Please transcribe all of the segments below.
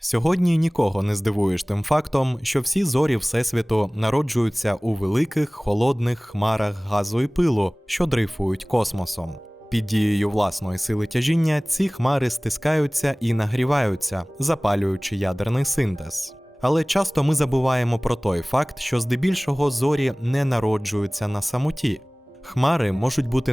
Сьогодні нікого не здивуєш тим фактом, що всі зорі Всесвіту народжуються у великих холодних хмарах газу і пилу, що дрейфують космосом. Під дією власної сили тяжіння ці хмари стискаються і нагріваються, запалюючи ядерний синтез. Але часто ми забуваємо про той факт, що здебільшого зорі не народжуються на самоті. Хмари можуть бути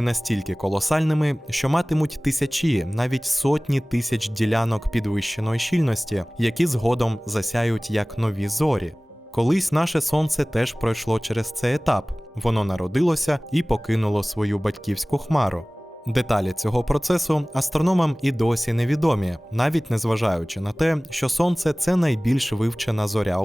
настільки колосальними, що матимуть тисячі, навіть сотні тисяч ділянок підвищеної щільності, які згодом засяють як нові зорі. Колись наше сонце теж пройшло через цей етап, воно народилося і покинуло свою батьківську хмару. Деталі цього процесу астрономам і досі невідомі, навіть незважаючи на те, що сонце це найбільш вивчена зоря у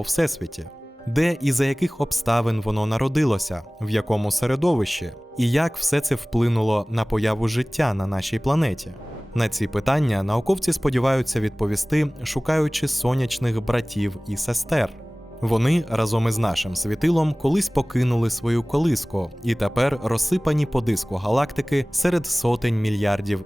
всесвіті де і за яких обставин воно народилося, в якому середовищі, і як все це вплинуло на появу життя на нашій планеті. На ці питання науковці сподіваються відповісти, шукаючи сонячних братів і сестер. Вони разом із нашим світилом колись покинули свою колиску і тепер розсипані по диску галактики серед сотень мільярдів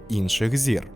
інших зір.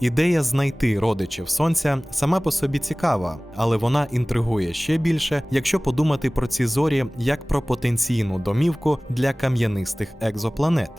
Ідея знайти родичів сонця сама по собі цікава, але вона інтригує ще більше, якщо подумати про ці зорі як про потенційну домівку для кам'янистих екзопланет.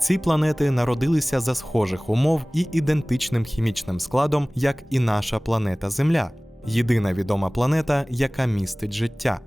Ці планети народилися за схожих умов і ідентичним хімічним складом, як і наша планета Земля, єдина відома планета, яка містить життя.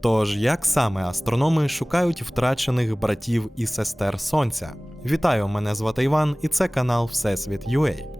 Тож, як саме астрономи шукають втрачених братів і сестер Сонця? Вітаю, мене звати Іван, і це канал Всесвіт UA.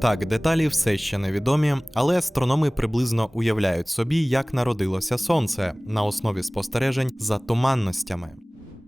Так, деталі все ще невідомі, але астрономи приблизно уявляють собі, як народилося сонце на основі спостережень за туманностями.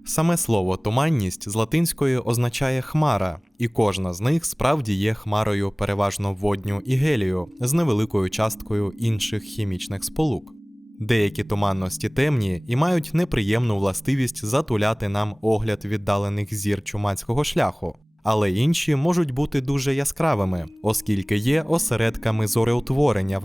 Саме слово туманність з латинської означає хмара, і кожна з них справді є хмарою переважно водню і гелію з невеликою часткою інших хімічних сполук. Деякі туманності темні і мають неприємну властивість затуляти нам огляд віддалених зір чумацького шляху але інші можуть бути дуже яскравими, оскільки є осередками зореутворення в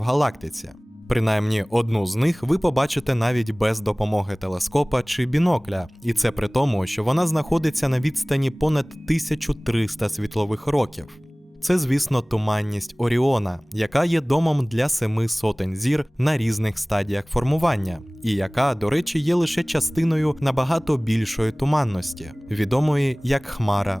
галактиці. Принаймні одну з них ви побачите навіть без допомоги телескопа чи бінокля, і це при тому, що вона знаходиться на відстані понад 1300 світлових років. Це, звісно, туманність Оріона, яка є домом для семи сотень зір на різних стадіях формування, і яка, до речі, є лише частиною набагато більшої туманності, відомої як Хмара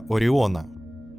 Оріона.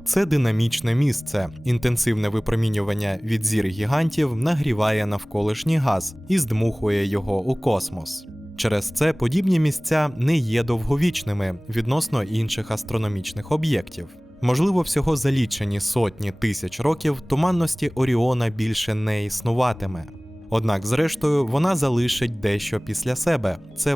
Це динамічне місце, інтенсивне випромінювання від зір гігантів нагріває навколишній газ і здмухує його у космос. Через це подібні місця не є довговічними відносно інших астрономічних об'єктів. Можливо, всього за лічені сотні тисяч років туманності Оріона більше не існуватиме. Однак, зрештою, вона залишить дещо після себе це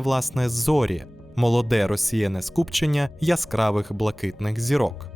власне зорі, молоде розсіяне скупчення яскравих блакитних зірок.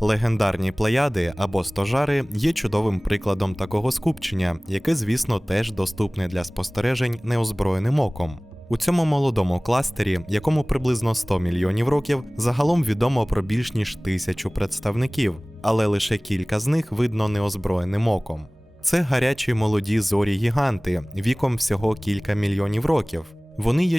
Легендарні плеяди або стожари є чудовим прикладом такого скупчення, яке, звісно, теж доступне для спостережень неозброєним оком. У цьому молодому кластері, якому приблизно 100 мільйонів років, загалом відомо про більш ніж тисячу представників, але лише кілька з них видно неозброєним оком. Це гарячі молоді зорі гіганти віком всього кілька мільйонів років. Вони є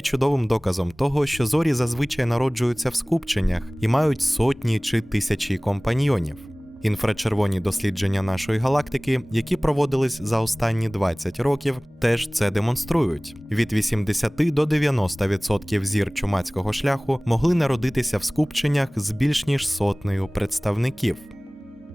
чудовим доказом того, що зорі зазвичай народжуються в скупченнях і мають сотні чи тисячі компаньйонів. Інфрачервоні дослідження нашої галактики, які проводились за останні 20 років, теж це демонструють. Від 80 до 90% зір чумацького шляху могли народитися в скупченнях з більш ніж сотнею представників.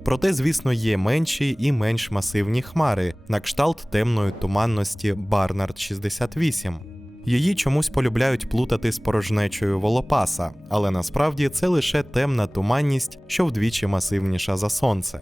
Проте, звісно, є менші і менш масивні хмари, на кшталт темної туманності Барнард 68. Її чомусь полюбляють плутати з порожнечою волопаса, але насправді це лише темна туманність, що вдвічі масивніша за сонце.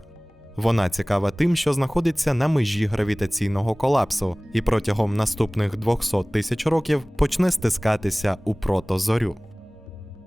Вона цікава тим, що знаходиться на межі гравітаційного колапсу, і протягом наступних 200 тисяч років почне стискатися у протозорю.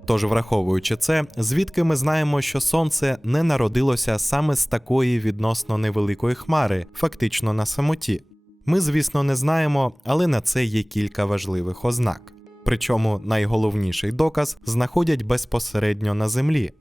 Тож, враховуючи це, звідки ми знаємо, що сонце не народилося саме з такої відносно невеликої хмари, фактично на самоті. Ми, звісно, не знаємо, але на це є кілька важливих ознак. Причому найголовніший доказ знаходять безпосередньо на землі.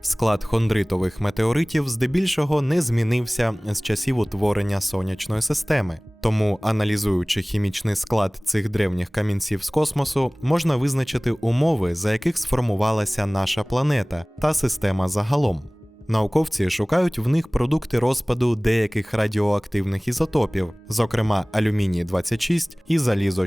Склад хондритових метеоритів здебільшого не змінився з часів утворення сонячної системи, тому, аналізуючи хімічний склад цих древніх камінців з космосу, можна визначити умови, за яких сформувалася наша планета та система загалом. Науковці шукають в них продукти розпаду деяких радіоактивних ізотопів, зокрема алюміній 26 і залізо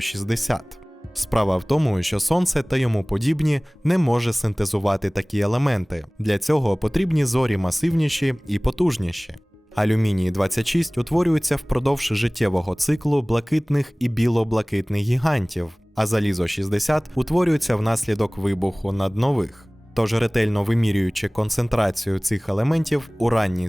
60. Справа в тому, що сонце та йому подібні не може синтезувати такі елементи. Для цього потрібні зорі масивніші і потужніші. Алюміній 26 утворюється впродовж життєвого циклу блакитних і біло-блакитних гігантів, а залізо 60 утворюється внаслідок вибуху наднових. Тож ретельно вимірюючи концентрацію цих елементів у ранній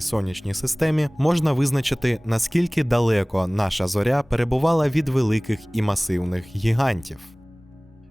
сонячній системі, можна визначити, наскільки далеко наша зоря перебувала від великих і масивних гігантів.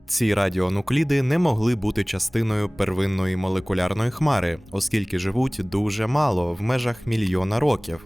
Ці радіонукліди не могли бути частиною первинної молекулярної хмари, оскільки живуть дуже мало в межах мільйона років.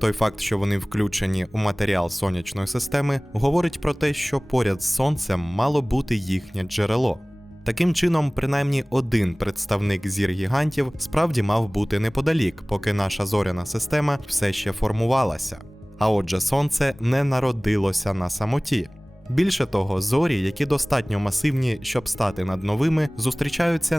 Той факт, що вони включені у матеріал сонячної системи, говорить про те, що поряд з сонцем мало бути їхнє джерело. Таким чином, принаймні один представник зір гігантів справді мав бути неподалік, поки наша зоряна система все ще формувалася. А отже, сонце не народилося на самоті. Більше того, зорі, які достатньо масивні, щоб стати над новими, зустрічаються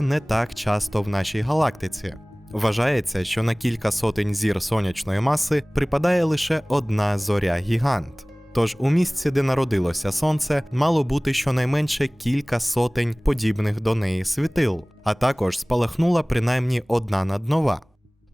не так часто в нашій галактиці. Вважається, що на кілька сотень зір сонячної маси припадає лише одна зоря гігант. Тож у місці, де народилося сонце, мало бути щонайменше кілька сотень подібних до неї світил, а також спалахнула принаймні одна наднова.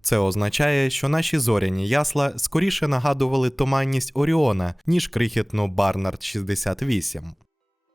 Це означає, що наші зоряні ясла скоріше нагадували туманність Оріона, ніж крихітну Барнард 68.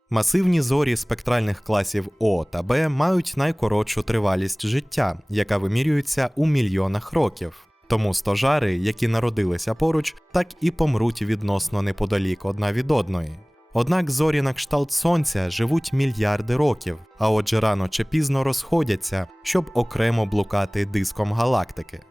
Масивні зорі спектральних класів О та Б мають найкоротшу тривалість життя, яка вимірюється у мільйонах років. Тому стожари, які народилися поруч, так і помруть відносно неподалік одна від одної. Однак зорі на кшталт сонця живуть мільярди років, а отже рано чи пізно розходяться, щоб окремо блукати диском галактики.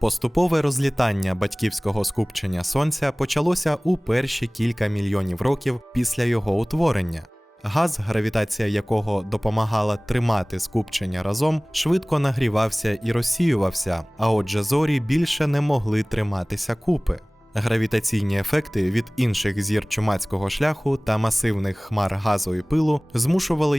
Поступове розлітання батьківського скупчення сонця почалося у перші кілька мільйонів років після його утворення. Газ, гравітація якого допомагала тримати скупчення разом, швидко нагрівався і розсіювався, а отже, зорі більше не могли триматися купи. Гравітаційні ефекти від інших зір чумацького шляху та масивних хмар газу і пилу змушували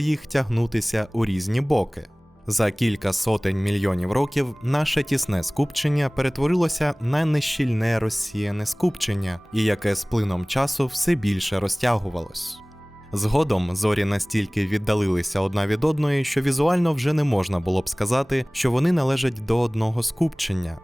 їх тягнутися у різні боки. За кілька сотень мільйонів років наше тісне скупчення перетворилося на нещільне розсіяне скупчення, і яке з плином часу все більше розтягувалось. Згодом зорі настільки віддалилися одна від одної, що візуально вже не можна було б сказати, що вони належать до одного скупчення.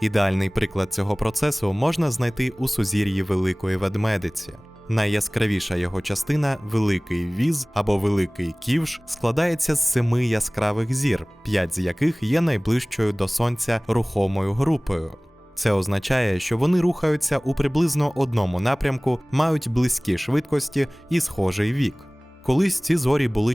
Ідеальний приклад цього процесу можна знайти у сузір'ї Великої Ведмедиці. Найяскравіша його частина, великий віз або великий ківш, складається з семи яскравих зір, п'ять з яких є найближчою до сонця рухомою групою. Це означає, що вони рухаються у приблизно одному напрямку, мають близькі швидкості і схожий вік. Колись ці зорі були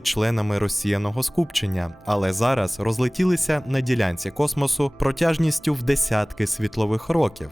членами розсіяного скупчення, але зараз розлетілися на ділянці космосу протяжністю в десятки світлових років.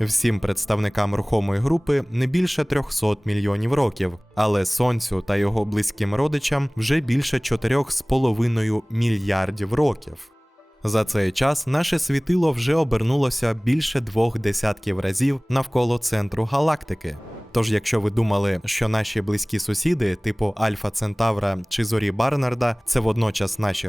Всім представникам рухомої групи не більше 300 мільйонів років, але Сонцю та його близьким родичам вже більше 4,5 мільярдів років. За цей час наше світило вже обернулося більше двох десятків разів навколо центру галактики. Тож, якщо ви думали, що наші близькі сусіди, типу Альфа Центавра чи Зорі Барнарда, це водночас наші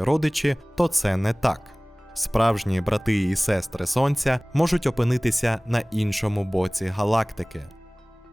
родичі, то це не так. Справжні брати і сестри Сонця можуть опинитися на іншому боці галактики.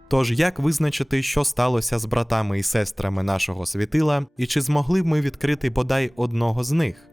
Тож як визначити, що сталося з братами і сестрами нашого світила, і чи змогли б ми відкрити бодай одного з них?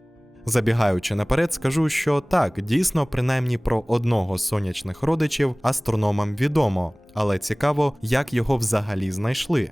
Забігаючи наперед, скажу, що так, дійсно, принаймні про одного з сонячних родичів астрономам відомо, але цікаво, як його взагалі знайшли.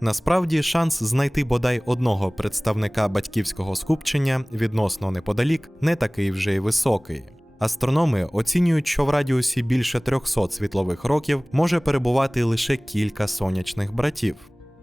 Насправді, шанс знайти бодай одного представника батьківського скупчення відносно неподалік не такий вже й високий. Астрономи оцінюють, що в радіусі більше 300 світлових років може перебувати лише кілька сонячних братів.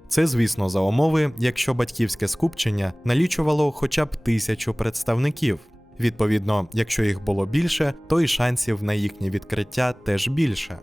Це, звісно, за умови, якщо батьківське скупчення налічувало хоча б тисячу представників. Відповідно, якщо їх було більше, то і шансів на їхнє відкриття теж більше.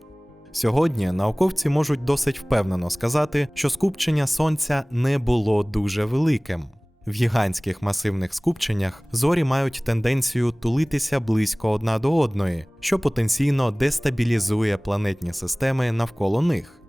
Сьогодні науковці можуть досить впевнено сказати, що скупчення сонця не було дуже великим. В гігантських масивних скупченнях зорі мають тенденцію тулитися близько одна до одної, що потенційно дестабілізує планетні системи навколо них.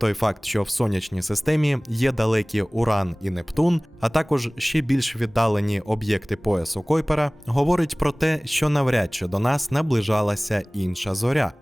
Той факт, що в сонячній системі є далекі Уран і Нептун, а також ще більш віддалені об'єкти поясу Койпера, говорить про те, що навряд чи до нас наближалася інша зоря.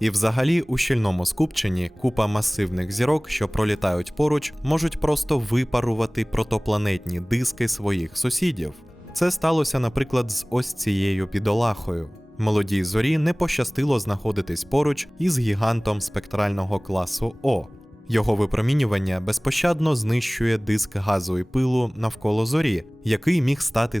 І взагалі у щільному скупченні купа масивних зірок, що пролітають поруч, можуть просто випарувати протопланетні диски своїх сусідів. Це сталося, наприклад, з ось цією бідолахою. Молодій зорі не пощастило знаходитись поруч із гігантом спектрального класу О. Його випромінювання безпощадно знищує диск газу і пилу навколо зорі, який міг стати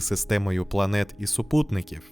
системою планет і супутників.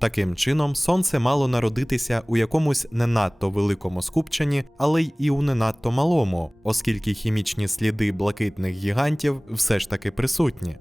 Таким чином, сонце мало народитися у якомусь не надто великому скупченні, але й і у не надто малому, оскільки хімічні сліди блакитних гігантів все ж таки присутні.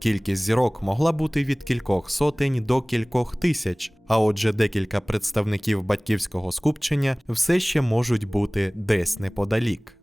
Кількість зірок могла бути від кількох сотень до кількох тисяч, а отже, декілька представників батьківського скупчення все ще можуть бути десь неподалік.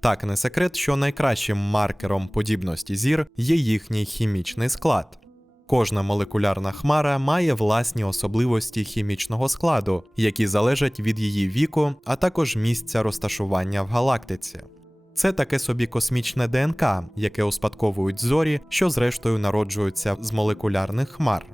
Так, не секрет, що найкращим маркером подібності зір є їхній хімічний склад. Кожна молекулярна хмара має власні особливості хімічного складу, які залежать від її віку, а також місця розташування в галактиці. Це таке собі космічне ДНК, яке успадковують зорі, що зрештою народжуються з молекулярних хмар.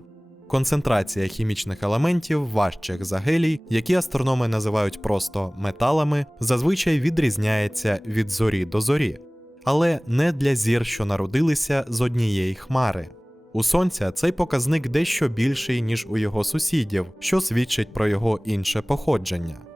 Концентрація хімічних елементів важчих за гелій, які астрономи називають просто металами, зазвичай відрізняється від зорі до зорі, але не для зір, що народилися з однієї хмари. У сонця цей показник дещо більший, ніж у його сусідів, що свідчить про його інше походження.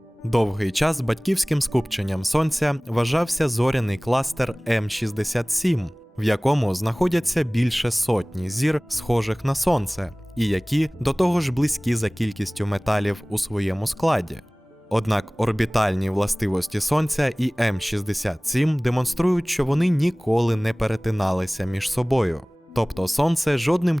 Довгий час батьківським скупченням сонця вважався зоряний кластер М67, в якому знаходяться більше сотні зір, схожих на сонце, і які до того ж близькі за кількістю металів у своєму складі. Однак орбітальні властивості Сонця і М67 демонструють, що вони ніколи не перетиналися між собою. Тобто Сонце жодним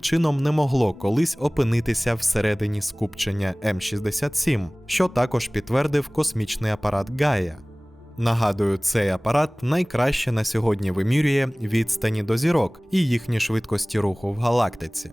чином не могло колись опинитися всередині скупчення М67, що також підтвердив космічний апарат Гая. Нагадую, цей апарат найкраще на сьогодні вимірює відстані до зірок і їхні швидкості руху в галактиці.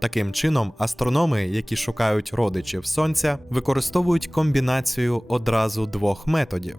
Таким чином, астрономи, які шукають родичів Сонця, використовують комбінацію одразу двох методів.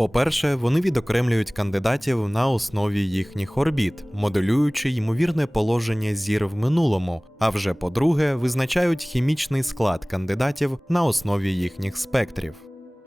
По-перше, вони відокремлюють кандидатів на основі їхніх орбіт, моделюючи ймовірне положення зір в минулому, а вже по-друге, визначають хімічний склад кандидатів на основі їхніх спектрів.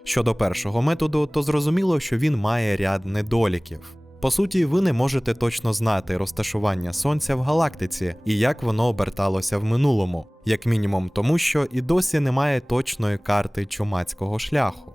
Щодо першого методу, то зрозуміло, що він має ряд недоліків. По суті, ви не можете точно знати розташування сонця в галактиці і як воно оберталося в минулому, як мінімум тому, що і досі немає точної карти чумацького шляху.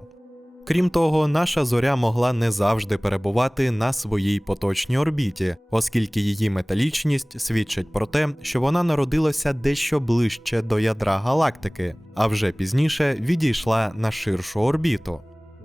Крім того, наша зоря могла не завжди перебувати на своїй поточній орбіті, оскільки її металічність свідчить про те, що вона народилася дещо ближче до ядра галактики, а вже пізніше відійшла на ширшу орбіту.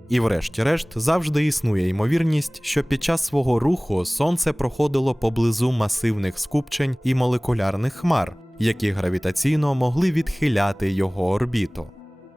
І врешті-решт завжди існує ймовірність, що під час свого руху Сонце проходило поблизу масивних скупчень і молекулярних хмар, які гравітаційно могли відхиляти його орбіту.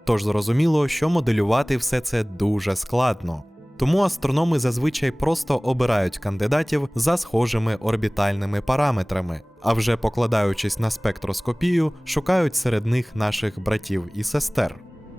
Тож зрозуміло, що моделювати все це дуже складно. Тому астрономи зазвичай просто обирають кандидатів за схожими орбітальними параметрами, а вже покладаючись на спектроскопію, шукають серед них наших братів і сестер.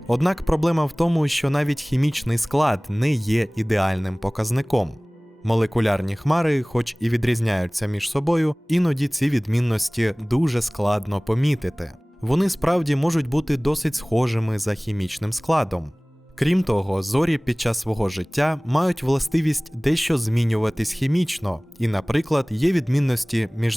Однак проблема в тому, що навіть хімічний склад не є ідеальним показником. Молекулярні хмари, хоч і відрізняються між собою, іноді ці відмінності дуже складно помітити вони справді можуть бути досить схожими за хімічним складом. Крім того, зорі під час свого життя мають властивість дещо змінюватись хімічно, і, наприклад, є відмінності між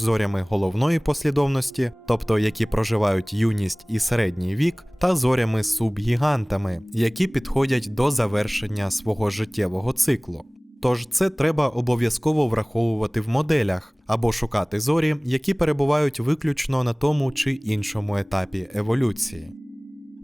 зорями головної послідовності, тобто які проживають юність і середній вік, та зорями субгігантами, які підходять до завершення свого життєвого циклу. Тож це треба обов'язково враховувати в моделях або шукати зорі, які перебувають виключно на тому чи іншому етапі еволюції.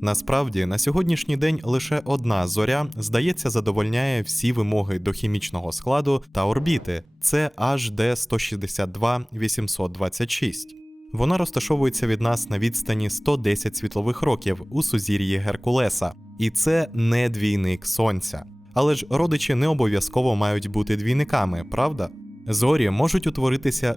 Насправді, на сьогоднішній день лише одна зоря, здається, задовольняє всі вимоги до хімічного складу та орбіти це HD 162 826. Вона розташовується від нас на відстані 110 світлових років у сузір'ї Геркулеса, і це не двійник Сонця. Але ж родичі не обов'язково мають бути двійниками, правда? Зорі можуть утворитися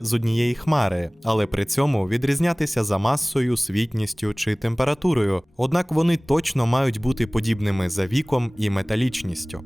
з однієї хмари, але при цьому відрізнятися за масою, світністю чи температурою, однак вони точно мають бути подібними за віком і металічністю.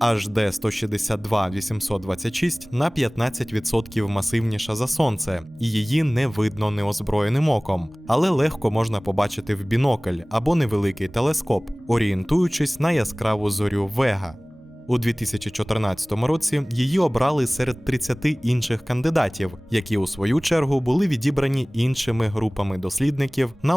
HD 162 826 на 15% масивніша за сонце, і її не видно неозброєним оком, але легко можна побачити в бінокль або невеликий телескоп, орієнтуючись на яскраву зорю Вега. У 2014 році її обрали серед 30 інших кандидатів, які у свою чергу були відібрані іншими групами дослідників на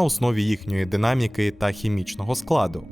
основі їхньої динаміки та хімічного складу.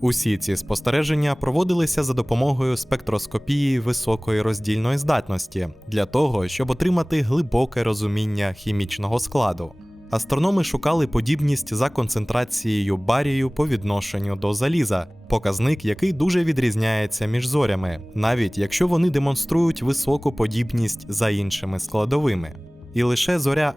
Усі ці спостереження проводилися за допомогою спектроскопії високої роздільної здатності для того, щоб отримати глибоке розуміння хімічного складу. Астрономи шукали подібність за концентрацією барію по відношенню до заліза, показник, який дуже відрізняється між зорями, навіть якщо вони демонструють високу подібність за іншими складовими. І лише зоря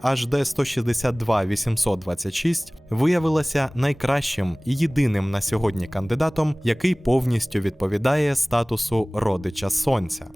HD 162 826 виявилася найкращим і єдиним на сьогодні кандидатом, який повністю відповідає статусу родича Сонця.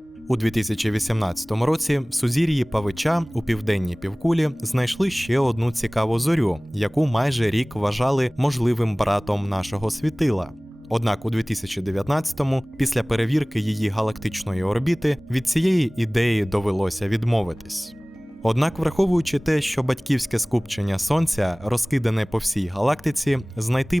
У 2018 році в сузір'ї Павича у південній півкулі знайшли ще одну цікаву зорю, яку майже рік вважали можливим братом нашого світила. Однак у 2019-му, після перевірки її галактичної орбіти, від цієї ідеї довелося відмовитись. Однак, враховуючи те, що батьківське скупчення сонця розкидане по всій галактиці, знайти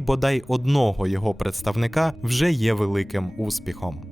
бодай одного його представника вже є великим успіхом.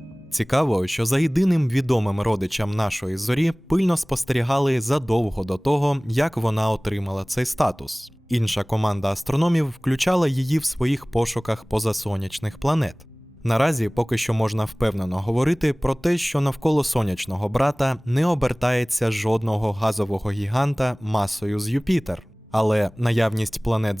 Цікаво, що за єдиним відомим родичем нашої зорі пильно спостерігали задовго до того, як вона отримала цей статус. Інша команда астрономів включала її в своїх пошуках позасонячних планет. Наразі поки що можна впевнено говорити про те, що навколо сонячного брата не обертається жодного газового гіганта масою з Юпітер, але наявність планет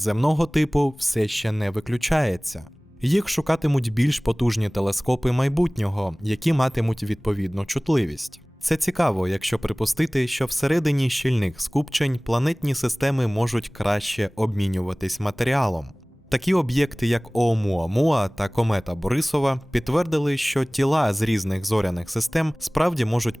земного типу все ще не виключається. Їх шукатимуть більш потужні телескопи майбутнього, які матимуть відповідну чутливість. Це цікаво, якщо припустити, що всередині щільних скупчень планетні системи можуть краще обмінюватись матеріалом. Такі об'єкти, як Оумуамуа та комета Борисова, підтвердили, що тіла з різних зоряних систем справді можуть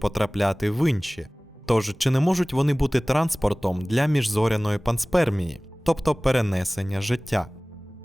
потрапляти в інші. Тож чи не можуть вони бути транспортом для міжзоряної панспермії, тобто перенесення життя?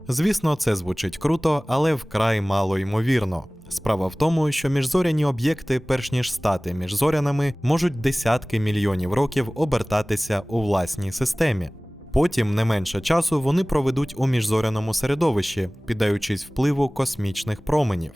Звісно, це звучить круто, але вкрай мало ймовірно. Справа в тому, що міжзоряні об'єкти, перш ніж стати міжзоряними, можуть десятки мільйонів років обертатися у власній системі. Потім не менше часу вони проведуть у міжзоряному середовищі, піддаючись впливу космічних променів.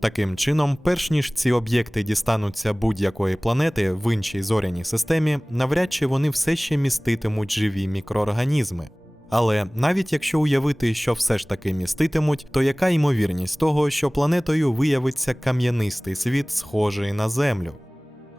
Таким чином, перш ніж ці об'єкти дістануться будь-якої планети в іншій зоряній системі, навряд чи вони все ще міститимуть живі мікроорганізми. Але навіть якщо уявити, що все ж таки міститимуть, то яка ймовірність того, що планетою виявиться кам'янистий світ, схожий на Землю?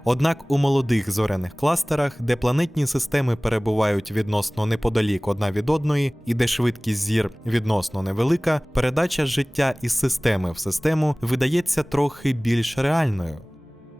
Однак у молодих зоряних кластерах, де планетні системи перебувають відносно неподалік одна від одної, і де швидкість зір відносно невелика, передача життя із системи в систему видається трохи більш реальною.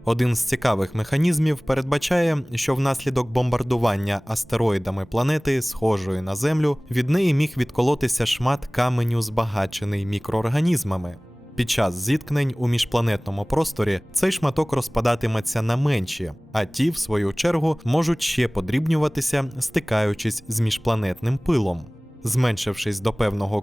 Один з цікавих механізмів передбачає, що внаслідок бомбардування астероїдами планети, схожої на Землю, від неї міг відколотися шмат каменю, збагачений мікроорганізмами. Під час зіткнень у міжпланетному просторі цей шматок розпадатиметься на менші, а ті, в свою чергу, можуть ще подрібнюватися, стикаючись з міжпланетним пилом. Зменшившись до певного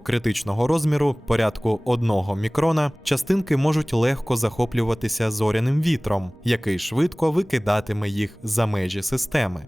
критичного розміру, порядку 1 мікрона, частинки можуть легко захоплюватися зоряним вітром, який швидко викидатиме їх за межі системи.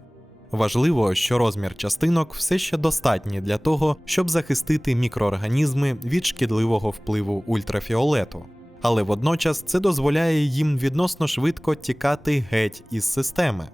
Важливо, що розмір частинок все ще достатній для того, щоб захистити мікроорганізми від шкідливого впливу ультрафіолету. Але водночас це дозволяє їм відносно швидко тікати геть із системи.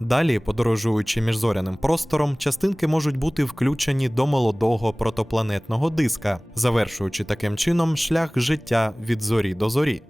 Далі, подорожуючи міжзоряним простором, частинки можуть бути включені до молодого протопланетного диска, завершуючи таким чином шлях життя від зорі до зорі.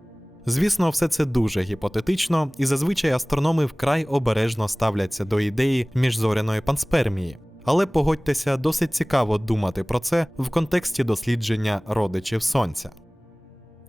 Звісно, все це дуже гіпотетично, і зазвичай астрономи вкрай обережно ставляться до ідеї міжзоряної панспермії. Але погодьтеся, досить цікаво думати про це в контексті дослідження родичів Сонця.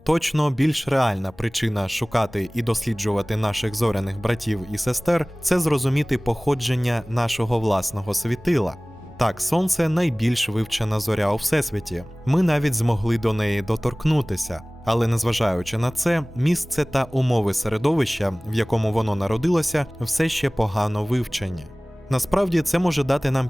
Точно більш реальна причина шукати і досліджувати наших зоряних братів і сестер це зрозуміти походження нашого власного світила. Так, сонце найбільш вивчена зоря у всесвіті. Ми навіть змогли до неї доторкнутися. Але незважаючи на це, місце та умови середовища, в якому воно народилося, все ще погано вивчені. Насправді це може дати нам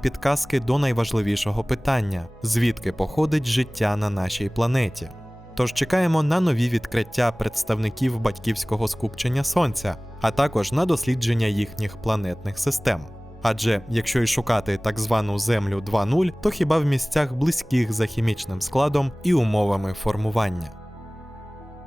підказки до найважливішого питання: звідки походить життя на нашій планеті. Тож чекаємо на нові відкриття представників батьківського скупчення Сонця, а також на дослідження їхніх планетних систем. Адже якщо й шукати так звану Землю 2.0, то хіба в місцях близьких за хімічним складом і умовами формування.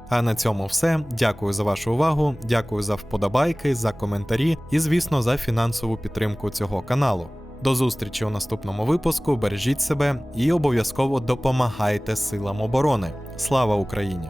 А на цьому все. Дякую за вашу увагу, дякую за вподобайки, за коментарі і, звісно, за фінансову підтримку цього каналу. До зустрічі у наступному випуску. Бережіть себе і обов'язково допомагайте силам оборони. Слава Україні!